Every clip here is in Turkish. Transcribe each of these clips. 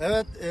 Evet e,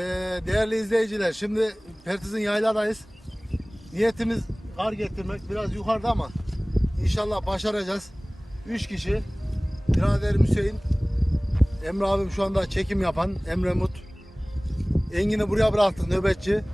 değerli izleyiciler şimdi Pertiz'in yayladayız. Niyetimiz kar getirmek biraz yukarıda ama inşallah başaracağız. 3 kişi biraderim Hüseyin Emre abim şu anda çekim yapan Emre Mut Engin'i buraya bıraktık nöbetçi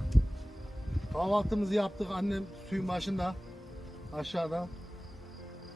Kahvaltımızı yaptık annem suyun başında aşağıda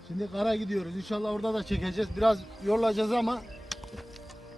Şimdi kara gidiyoruz inşallah orada da çekeceğiz biraz yorulacağız ama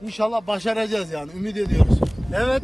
İnşallah başaracağız yani ümit ediyoruz. Evet.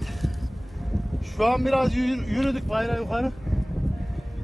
Şu an biraz yürü- yürüdük bayrağı yukarı.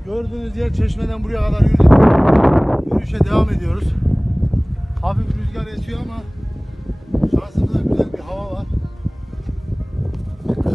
Gördüğünüz yer çeşmeden buraya kadar yürüdük. Yürüyüşe devam ediyoruz. Hafif rüzgar esiyor ama şansımızda güzel bir hava var.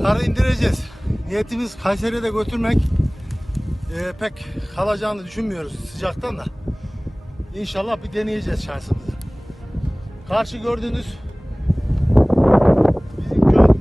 Karı indireceğiz. Niyetimiz Kayseri'ye de götürmek. Ee, pek kalacağını düşünmüyoruz sıcaktan da. İnşallah bir deneyeceğiz şansımızı. Karşı gördüğünüz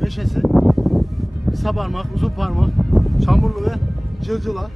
meşesi kısa parmak, uzun parmak, çamurlu ve cırcıla.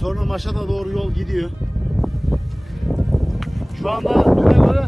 Sonra Maşa'da doğru yol gidiyor. Şu anda düne göre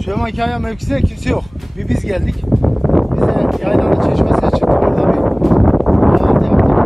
Süleyman Kaya mevkisinde kimse yok. Bir biz geldik. Bize yaylanın çeşmesine çıktık. Orada bir kahvaltı yaptık.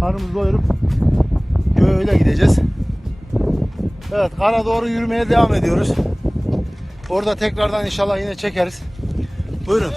Karnımızı doyurup köye gideceğiz. Evet, kara doğru yürümeye devam ediyoruz. Orada tekrardan inşallah yine çekeriz. Buyurun.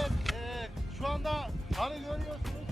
şu anda karı görüyorsunuz.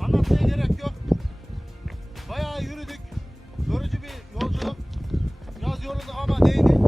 Anlatmaya gerek yok. Bayağı yürüdük. Yorucu bir yolculuk. Biraz yorulduk ama değdi.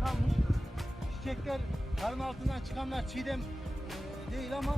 Kalmış. Çiçekler, karın altından çıkanlar çiğdem e, değil ama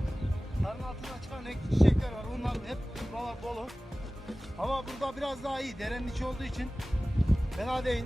karın altından çıkan renkli çiçekler var. Onlar hep buralar dolu. Hava burada biraz daha iyi. Derenin içi olduğu için fena değil.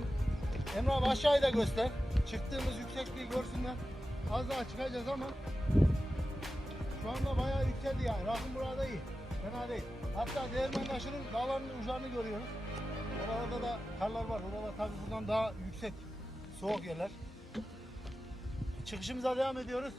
Emre abi aşağıyı da göster. Çıktığımız yüksekliği görsünler. Az daha çıkacağız ama şu anda bayağı yükseldi yani. Rakım burada iyi. Fena değil. Hatta Değirmenbaşı'nın dağlarının uçlarını görüyoruz. Oralarda da karlar var. Oralar tabii buradan daha yüksek. Soğuk yerler. Çıkışımıza devam ediyoruz.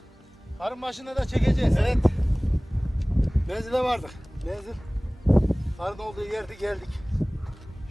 Karın başında da çekeceğiz. Evet. Menzile vardık. Menzil. Karın olduğu yerde geldik.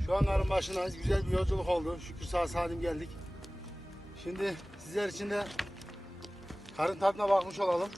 Şu an arın başındayız. Güzel bir yolculuk oldu. Şükür sağ salim geldik. Şimdi sizler için de karın tadına bakmış olalım.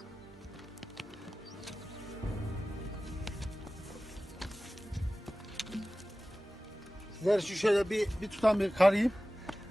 Sizler şu şöyle bir, bir tutan bir karıyım.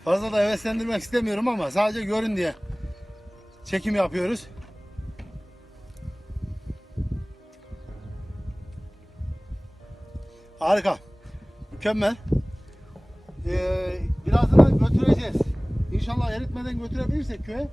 Fazla da heveslendirmek istemiyorum ama sadece görün diye çekim yapıyoruz. Harika. Mükemmel. Ee, birazını götüreceğiz. İnşallah eritmeden götürebilirsek köye.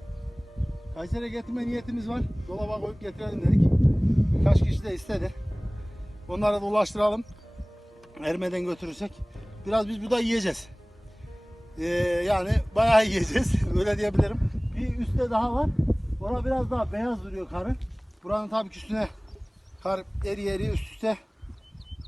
Kayseri'ye getirme niyetimiz var. Dolaba koyup getirelim dedik. Birkaç kişi de istedi. Onlara da ulaştıralım. Erimeden götürürsek. Biraz biz burada yiyeceğiz. Ee, yani bayağı yiyeceğiz. Öyle diyebilirim. Bir üstte daha var. Orada biraz daha beyaz duruyor karı. Buranın tabii ki üstüne kar eri eri üst üste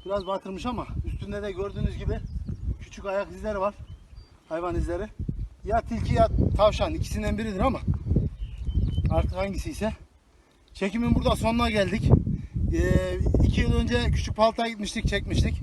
biraz batırmış ama üstünde de gördüğünüz gibi küçük ayak izleri var. Hayvan izleri. Ya tilki ya tavşan ikisinden biridir ama artık hangisi ise. Çekimin burada sonuna geldik. Ee, iki yıl önce küçük paltaya gitmiştik çekmiştik.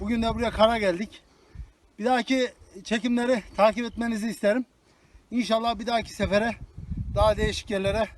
Bugün de buraya kara geldik. Bir dahaki çekimleri takip etmenizi isterim. İnşallah bir dahaki sefere daha değişik yerlere,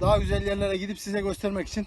daha güzel yerlere gidip size göstermek için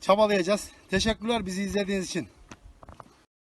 çabalayacağız. Teşekkürler bizi izlediğiniz için.